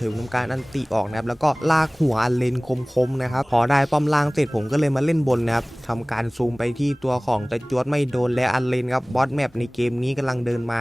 ถึงทำการอันติออกนะครับแล้วก็ลากหัวอันเลนคมๆนะครับพอได้ป้อมล่างเสร็จผมก็เลยมาเล่นบนนะครับทำการซูมไปที่ตัวของตะจวดไม่โดนและอันเลนครับบอสแมปในเกมนี้กำลังเดินมา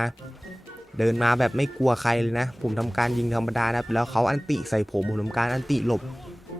เดินมาแบบไม่กลัวใครเลยนะ ผมทำการยิงธรรมดานะครับแล้วเขาอันติใส่ผมผมทำการอันติหลบ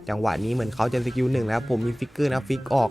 จังหวะนี้เหมือนเขาจะสกิลหนึ่งนะครับผมมีฟิกเกอร์นะฟิกออก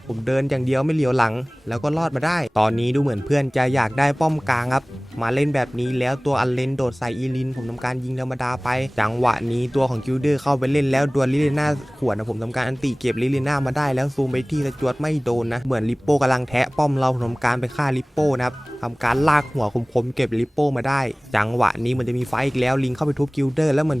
ผมเดินอย่างเดียวไม่เหลียวหลัง แล้วก็รอดมาได้ ตอนนี้ดูเหมือนเพื่อนจะอยากได้ป้อมกลางครับ มาเล่นแบบนี้แล้วตัวอันเลนโดดใส่อีลิน ผมทำการยิงธรรมดาไป จังหวะนี้ตัวของกิลเดอร์เข้าไปเล่นแล้วดวลลิเลน่าขวดนะผมทำการอันติเก็บลิเลน่ามาได้แล้วซูมไปที่สจวดไม่โดนนะ เหมือนลิปโป้กำลังแทะป้อมเราผมทำการไปฆ่าลิปโป้นะครับทำการลากหัวคมๆเก็บลิปโป้มาได้ จังหวะนี้มันจะมีไฟอีกแล้วลิงเข้าไปทุบกิลเดอร์แล้วเหมือน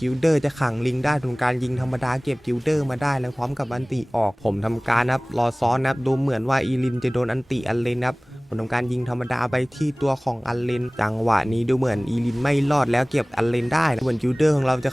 กิลเดอร์จะขังลิงได้ทำการยิงธรรมดาเก็บกิลเดอร์มาได้แล้วพร้อมกับอันติออกผมทำการนะครับรอซ้อนนะครับดูเหมือนว่าอีลินจะโดนอันติอันเลนนะครับผมทำการยิงธรรมดาไปที่ตัวของอันเลน จังหวะนี้ดูเหมือนอีลินไม่รอดแล้วเก็บอันเลนได้นะเหมือนกิลเดอร์ของเราจะ